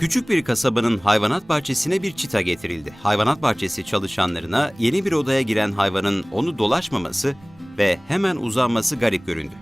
Küçük bir kasabanın hayvanat bahçesine bir çita getirildi. Hayvanat bahçesi çalışanlarına yeni bir odaya giren hayvanın onu dolaşmaması ve hemen uzanması garip göründü.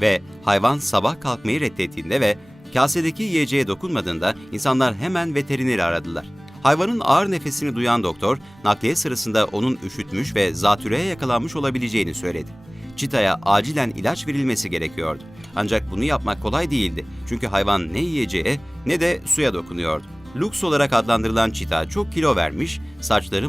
Ve hayvan sabah kalkmayı reddettiğinde ve kasedeki yiyeceğe dokunmadığında insanlar hemen veterineri aradılar. Hayvanın ağır nefesini duyan doktor, nakliye sırasında onun üşütmüş ve zatürreye yakalanmış olabileceğini söyledi. Çita'ya acilen ilaç verilmesi gerekiyordu. Ancak bunu yapmak kolay değildi. Çünkü hayvan ne yiyeceğe ne de suya dokunuyordu. Lux olarak adlandırılan çita çok kilo vermiş, saçları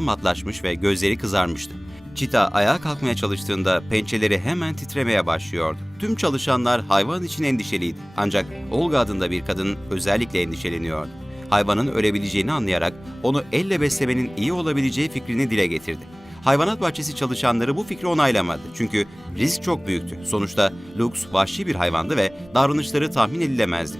matlaşmış ve gözleri kızarmıştı. Çita ayağa kalkmaya çalıştığında pençeleri hemen titremeye başlıyordu. Tüm çalışanlar hayvan için endişeliydi. Ancak Olga adında bir kadın özellikle endişeleniyordu. Hayvanın ölebileceğini anlayarak onu elle beslemenin iyi olabileceği fikrini dile getirdi. Hayvanat bahçesi çalışanları bu fikri onaylamadı. Çünkü risk çok büyüktü. Sonuçta Lux vahşi bir hayvandı ve davranışları tahmin edilemezdi.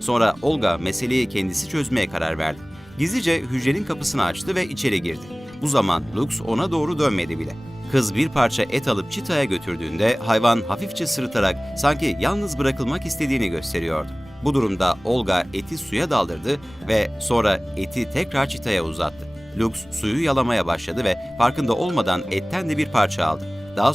Sonra Olga meseleyi kendisi çözmeye karar verdi. Gizlice hücrenin kapısını açtı ve içeri girdi. Bu zaman Lux ona doğru dönmedi bile. Kız bir parça et alıp çitaya götürdüğünde hayvan hafifçe sırıtarak sanki yalnız bırakılmak istediğini gösteriyordu. Bu durumda Olga eti suya daldırdı ve sonra eti tekrar çitaya uzattı. Lux suyu yalamaya başladı ve farkında olmadan etten de bir parça aldı. Daha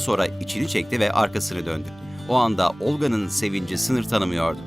sonra içini çekti ve arkasını döndü. O anda Olga'nın sevinci sınır tanımıyordu.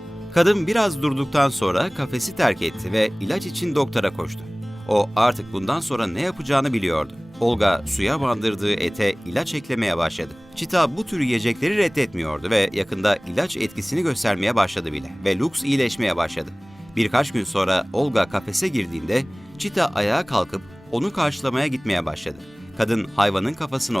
Kadın biraz durduktan sonra kafesi terk etti ve ilaç için doktora koştu. O artık bundan sonra ne yapacağını biliyordu. Olga suya bandırdığı ete ilaç eklemeye başladı. Çita bu tür yiyecekleri reddetmiyordu ve yakında ilaç etkisini göstermeye başladı bile ve Lux iyileşmeye başladı. Birkaç gün sonra Olga kafese girdiğinde Çita ayağa kalkıp onu karşılamaya gitmeye başladı. Kadın hayvanın kafasını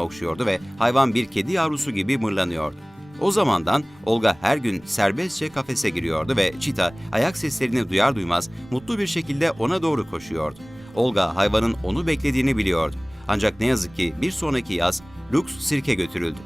okşuyordu ve hayvan bir kedi yavrusu gibi mırlanıyordu. O zamandan Olga her gün serbestçe kafese giriyordu ve Çita ayak seslerini duyar duymaz mutlu bir şekilde ona doğru koşuyordu. Olga hayvanın onu beklediğini biliyordu. Ancak ne yazık ki bir sonraki yaz Lux sirke götürüldü.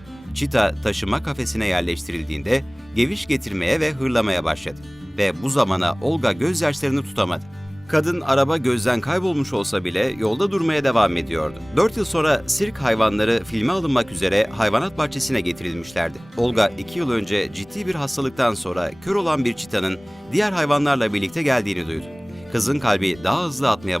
Çita taşıma kafesine yerleştirildiğinde geviş getirmeye ve hırlamaya başladı. Ve bu zamana Olga gözyaşlarını tutamadı. Kadın araba gözden kaybolmuş olsa bile yolda durmaya devam ediyordu. 4 yıl sonra sirk hayvanları filme alınmak üzere hayvanat bahçesine getirilmişlerdi. Olga 2 yıl önce ciddi bir hastalıktan sonra kör olan bir çitanın diğer hayvanlarla birlikte geldiğini duydu. Kızın kalbi daha hızlı atmaya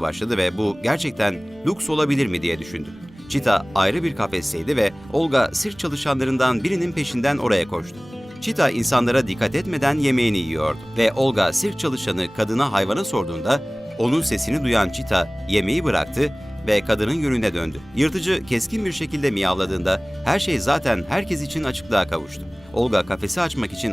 başladı ve bu gerçekten lüks olabilir mi diye düşündü. Çita ayrı bir kafesteydi ve Olga sirk çalışanlarından birinin peşinden oraya koştu. Çita insanlara dikkat etmeden yemeğini yiyordu ve Olga sirk çalışanı kadına hayvana sorduğunda onun sesini duyan Çita yemeği bıraktı ve kadının yönüne döndü. Yırtıcı keskin bir şekilde miyavladığında her şey zaten herkes için açıklığa kavuştu. Olga kafesi açmak için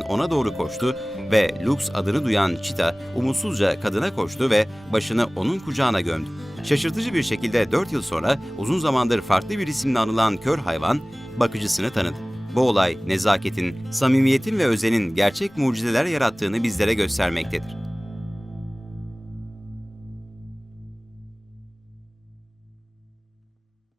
ona doğru koştu ve Lux adını duyan Çita umutsuzca kadına koştu ve başını onun kucağına gömdü. Şaşırtıcı bir şekilde 4 yıl sonra uzun zamandır farklı bir isimle anılan kör hayvan bakıcısını tanıdı. Bu olay nezaketin, samimiyetin ve özenin gerçek mucizeler yarattığını bizlere göstermektedir.